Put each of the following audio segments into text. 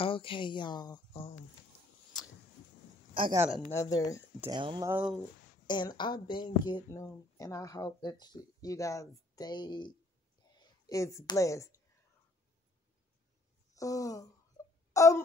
Okay, y'all. Um, I got another download, and I've been getting them, and I hope that you guys stay. is blessed. Oh, um,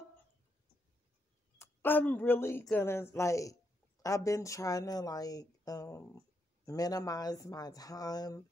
I'm really gonna like. I've been trying to like um minimize my time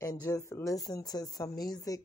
and just listen to some music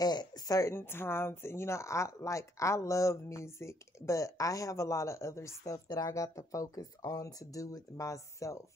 at certain times and you know i like i love music but i have a lot of other stuff that i got to focus on to do with myself.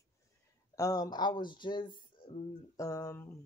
Um i was just um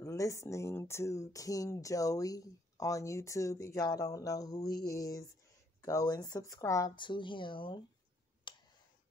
listening to king joey on youtube. If y'all don't know who he is go and subscribe to him.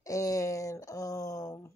And um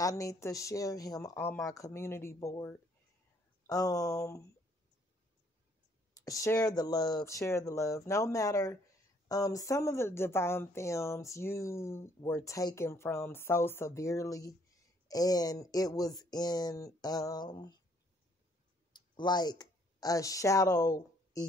i need to share him on my community board um share the love, share the love. No matter um some of the divine films you were taken from so severely and it was in um like a shadowy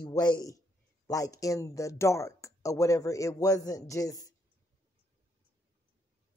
way, like in the dark or whatever. It wasn't just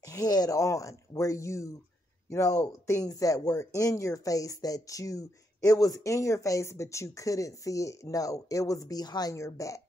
head on where you you know things that were in your face that you it was in your face but you couldn't see it. No it was behind your back.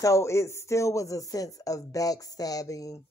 So it still was a sense of backstabbing.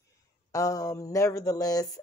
Um nevertheless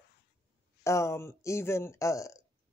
um even uh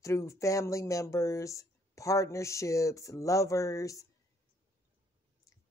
through family members partnerships lovers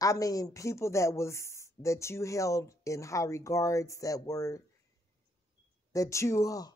i mean people that was that you held in high regards that were that you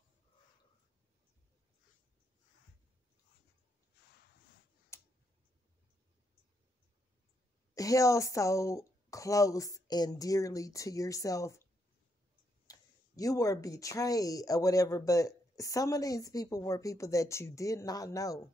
held so close and dearly to yourself, you were betrayed or whatever, but some of these people were people that you did not know.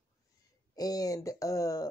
And uh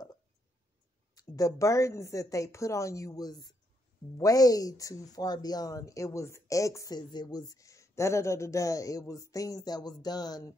the burdens that they put on you was way too far beyond. It was exes, it was da da da da da. It was things that was done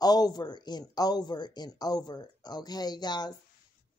over and over and over. Okay, guys.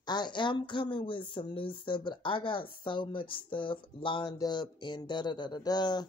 I am coming with some new stuff, but I got so much stuff lined up and da da da da da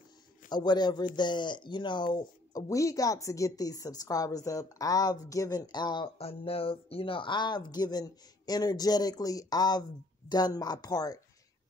or whatever that you know we got to get these subscribers up. I've given out enough, you know, I've given energetically, I've done my part.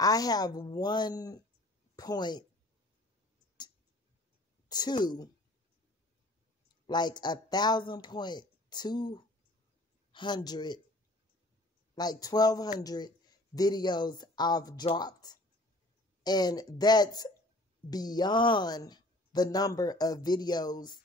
I have one point two, like a thousand point two hundred like 1200 videos I've dropped. And that's beyond the number of videos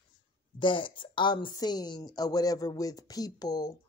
that I'm seeing or whatever with people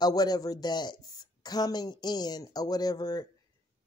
or whatever that's coming in or whatever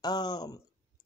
um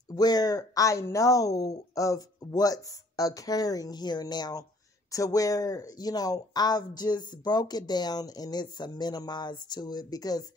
where I know of what's occurring here now to where you know I've just broke it down and it's a minimized to it because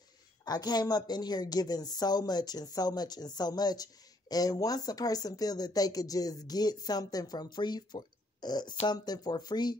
I came up in here giving so much and so much and so much. And once a person feel that they could just get something from free for uh, something for free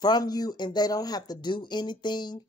from you and they don't have to do anything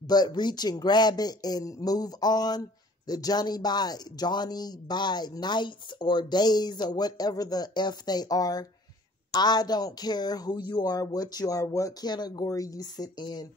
but reach and grab it and move on the Johnny by Johnny by nights or days or whatever the F they are. I don't care who you are, what you are, what category you sit in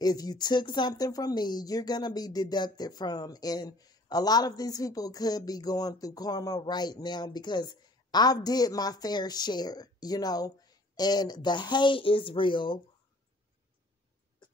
if you took something from me, you're going to be deducted from. And a lot of these people could be going through karma right now because I've did my fair share, you know, and the hate is real.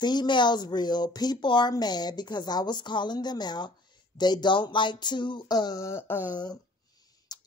Females real. People are mad because I was calling them out. They don't like to uh uh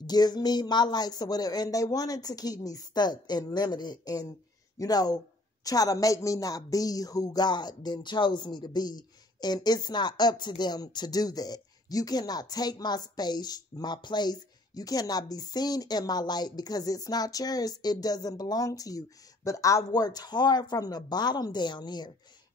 give me my likes or whatever. And they wanted to keep me stuck and limited and, you know, try to make me not be who God then chose me to be. And it's not up to them to do that. You cannot take my space, my place. You cannot be seen in my light because it's not yours. It doesn't belong to you. But I've worked hard from the bottom down here.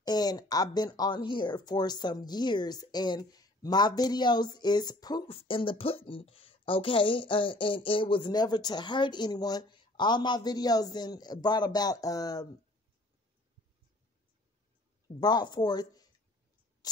And I've been on here for some years. And my videos is proof in the pudding. Okay. Uh, and it was never to hurt anyone. All my videos then brought about um, brought forth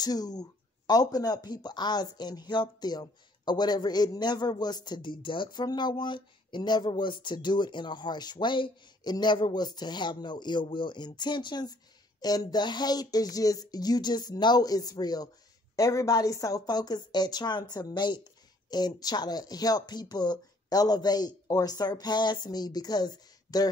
to open up people's eyes and help them or whatever. It never was to deduct from no one. It never was to do it in a harsh way. It never was to have no ill will intentions. And the hate is just, you just know it's real. Everybody's so focused at trying to make and try to help people elevate or surpass me because they're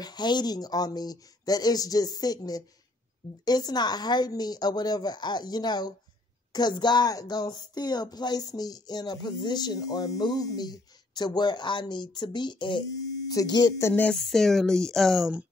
hating on me that it's just sickening. It's not hurt me or whatever. I, you know, because God gonna still place me in a position or move me to where I need to be at to get the necessarily um